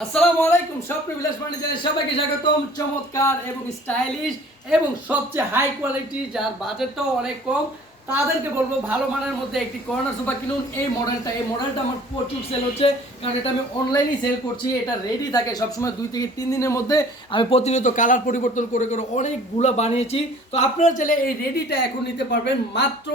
আসসালামু আলাইকুম, স্বপ্ন বিলাস পান্ডে সবাইকে স্বাগতম। চমৎকার এবং স্টাইলিশ এবং সবচেয়ে হাই কোয়ালিটি যার বাজেটটাও অনেক কম, তাদেরকে বলব ভালো মানের মধ্যে একটি কর্নার সোফা কিনুন। এই মডেলটা এই মডেলটা আমার প্রচুর সেল হচ্ছে, কারণ এটা আমি অনলাইনেই সেল করছি, এটা রেডি থাকে সবসময় দুই থেকে তিন দিনের মধ্যে। আমি প্রতিনিয়ত কালার পরিবর্তন করে করে অনেকগুলো বানিয়েছি। তো আপনারা চাইলে এই রেডিটা এখন নিতে পারবেন মাত্র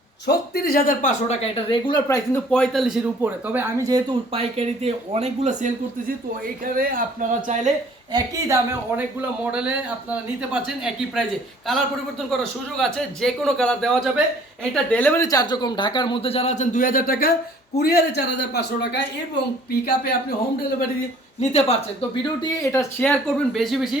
ছত্রিশ হাজার পাঁচশো টাকা। এটা রেগুলার প্রাইস কিন্তু পঁয়তাল্লিশের উপরে। তবে আমি যেহেতু পাইকারিতে অনেকগুলো সেল করতেছি, তো এইখানে আপনারা চাইলে একই দামে অনেকগুলো মডেলে আপনারা নিতে পারছেন একই প্রাইজে কালার পরিবর্তন করার সুযোগ আছে যে কোনো কালার দেওয়া যাবে। এটা ডেলিভারি চার্জ কম। ঢাকার মধ্যে যারা আছেন দুই হাজার টাকা কুরিয়ারে চার হাজার পাঁচশো টাকা এবং পিক আপে আপনি হোম ডেলিভারি নিতে পারছেন। তো ভিডিওটি এটা শেয়ার করবেন বেশি বেশি,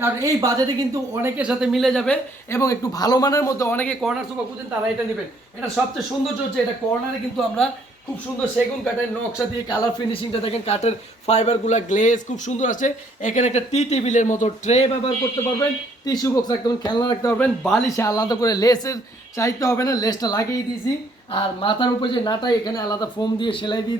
কারণ এই বাজেটে কিন্তু অনেকের সাথে মিলে যাবে এবং একটু ভালো মানের মধ্যে অনেকে কর্নার সোফা খুঁজেন, তারা এটা নেবেন। এটা সবচেয়ে সৌন্দর্য হচ্ছে এটা কর্নারে কিন্তু আমরা খুব সুন্দর সেগুন কাঠের নকশা দিয়ে কালার ফিনিশিংটা দেখেন, কাঠের ফাইবারগুলো গ্লেজ খুব সুন্দর আছে। এখানে একটা টি টেবিলের মতো ট্রে ব্যবহার করতে পারবেন টিস্যু বক্স পারবেন, খেলনা রাখতে পারবেন, বালিশে আলাদা করে লেসের চাইতে হবে না লেসটা লাগিয়ে দিয়েছি। আর মাথার উপরে যে নাটা এখানে আলাদা ফোম দিয়ে সেলাই দিয়ে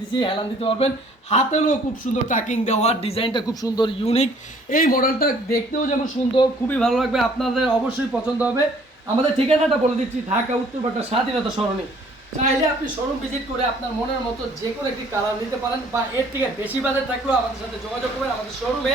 দিয়েছি, হেলান দিতে পারবেন। হাতেরও খুব সুন্দর টাকিং দেওয়া, ডিজাইনটা খুব সুন্দর ইউনিক এই মডেলটা দেখতেও যেমন সুন্দর, খুবই ভালো লাগবে, আপনাদের অবশ্যই পছন্দ হবে। আমাদের ঠিকানাটা বলে দিচ্ছি, ঢাকা, উত্তরপাড়া, স্বাধীনতা সরণি। চাইলে আপনি শোরুম ভিজিট করে আপনার মনের মতো যে কোনো একটি কালার নিতে পারেন বা এর থেকে বেশি বাজেট থাকলেও আমাদের সাথে যোগাযোগ করবেন। আমাদের শোরুমে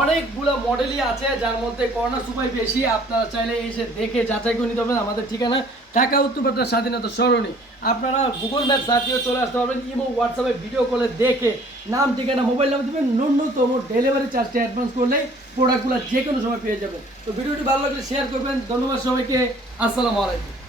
অনেকগুলো মডেলই আছে, যার মধ্যে কর্নার সুপাই বেশি। আপনারা চাইলে এসে দেখে যাচাই করে নিতে পারবেন। আমাদের ঠিকানা ঢাকা উত্তরপাড়া স্বাধীনতা সরণি আপনারা গুগল ম্যাপ সার্চিও চলে আসতে পারবেন, ইমো হোয়াটসঅ্যাপে ভিডিও কলে দেখে নাম, ঠিকানা মোবাইল নাম্বার দেবেন। ন্যূনতম ডেলিভারি চার্জটা অ্যাডভান্স করলেই প্রোডাক্টগুলো যে কোনো সময় পেয়ে যাবেন। তো ভিডিওটি ভালো লাগলে শেয়ার করবেন। ধন্যবাদ সবাইকে। আসসালামু আলাইকুম।